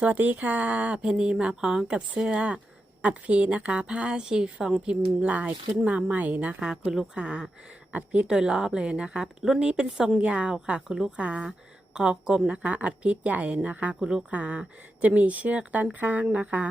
สวัสดีค่ะ เพนนีมาพร้อมกับเสื้ออัดพีนะคะ ผ้าชีฟองพิมพ์ลายขึ้นมาใหม่นะคะ คุณลูกค้าอัดพีโดยรอบเลยนะคะ รุ่นนี้เป็นทรงยาวค่ะ คุณลูกค้าคอกลมนะคะ อัดพีใหญ่นะคะ คุณลูกค้าจะมีเชือกด้านข้างนะคะ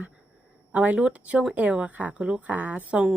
เอาไว้รูดช่วงเอวอะค่ะ คุณลูกค้าทรง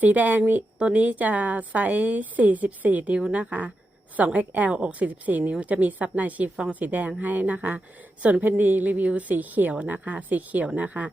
สีแดงนี่ตัวนี้จะไซส์44นิ้วนะคะ 2XL อก 44 นิ้ว จะมีซับในชีฟองสีแดงให้นะคะ ส่วนเพนนีรีวิวสีเขียวนะคะ สีเขียวนะคะ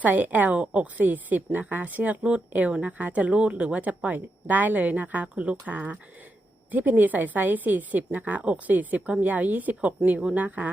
ไซส์ L อก 40 นะคะ เชือกรูดเอวนะคะ จะรูดหรือว่าจะปล่อยได้เลยนะคะ คุณลูกค้า ที่เพนนีใส่ไซส์ 40 นะคะ อก 40 ความยาว 26 นิ้วนะคะ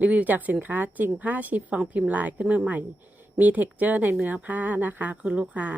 รีวิวจากสินค้าจริงผ้าชีฟองพิมพ์ลายขึ้นมาใหม่ มีเท็กเจอร์ในเนื้อผ้านะคะ คุณลูกค้า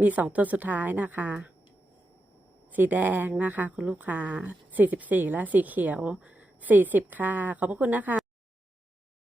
มี 2 ตัวสุดท้ายนะคะ สีแดงนะคะ คุณลูกค้า 44 และสีเขียว 40 ค่ะ ขอบพระคุณนะคะ